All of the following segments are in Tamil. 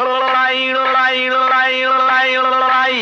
লড়াই লড়াই লড়াই লড়াই লড়াই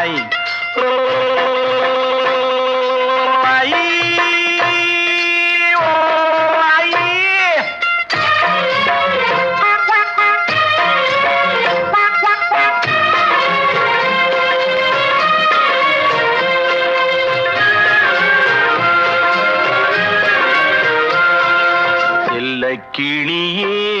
கிளியே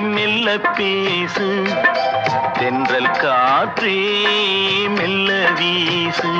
மெல்ல பேசு. தென்றல் காற்றே மெல்ல வீசு.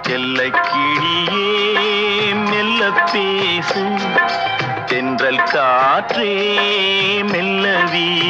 செல்ல கிளியே மெல்ல பேசு. தென்றல் காற்றே மெல்ல வீசு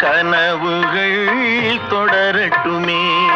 கனவுகள் தொடரட்டுமே.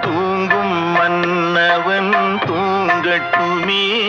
தூங்கும் மன்னவன் தூங்கட்டுமே.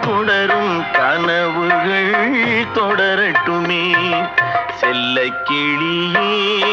தொடரும் கனவுகள் தொடரட்டுமே. செல்ல கிளியே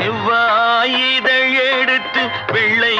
செவ்வாயிதழ் எடுத்து பிள்ளை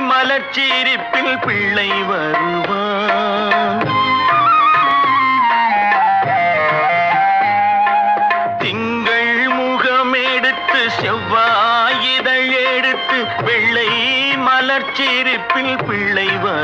மலர்ச்சிரிப்பில் பிள்ளை வருவான். திங்கள் முகம் எடுத்து செவ்வாயிதழ் எடுத்து வெள்ளை மலர்ச்சிரிப்பில் பிள்ளை வருவான்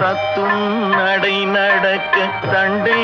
தத்தும் நடை நடக்க தண்டை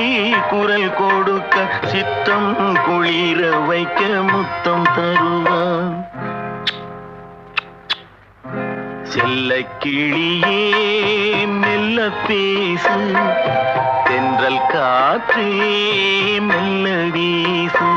குரல் கொடுக்க சித்தம் குளிர வைக்க முத்தம் தருவான். செல்ல கிளியே மெல்ல பேசு தென்றல் காற்றே மெல்ல வீசு.